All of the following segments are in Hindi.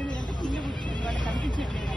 ఎందుకంటే కింద కూర్చోండి వాళ్ళు కనిపించట్లేదు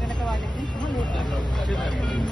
వెనక వాళ్ళకి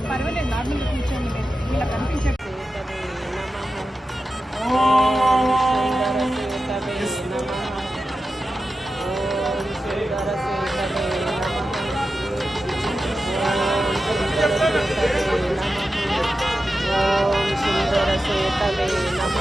పర్వాలేదు నార్మల్గా కూర్చోండి ఇలా కనిపించట్లేదు ఓం సుందర సేతలే నమ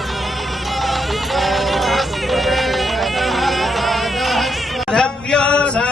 ఓం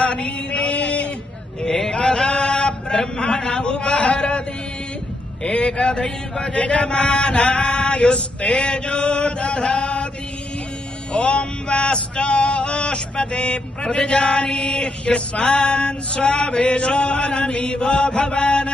द्रव्योऽसानीति एकदा ब्रह्मण उपहरति। एकदैव यजमानायुस्तेजो दधाति ॐ वाष्टोष्पदे प्रतिजानीह्यस्मान् स्वावेशोऽनमीवो भवानः। नमीव महे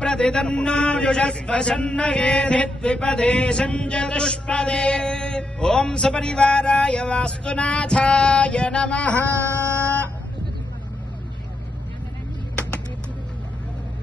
प्रतिदन्नो युषस्वशन्नयेधि द्विपदे सञ्जतुष्पदे। ॐ सपरिवाराय वास्तुनाथाय नमः।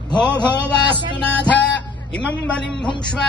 भो भो वास्तुनाथ इमम् बलिम् भुङ्क्ष्व,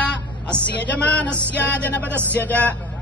अस्य यजमानस्य जनपदस्य च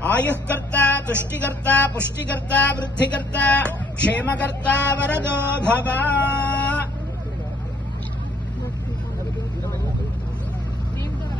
आयुः कर्ता तुष्टिकर्ता, पुष्टिकर्ता, वृद्धिकर्ता, क्षेमकर्ता, वरदो भव।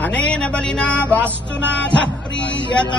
అనేన బలినా వాస్తునాథ ప్రీయత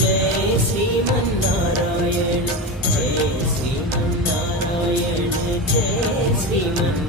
జయ శ్రీమన్నారాయణ జయ శ్రీమన్నారాయణ జయ శ్రీమన్నారాయణ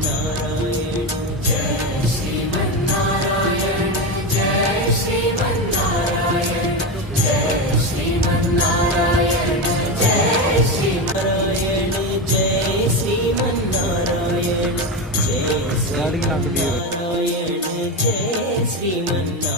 ಶ್ರೀಮನ್ನ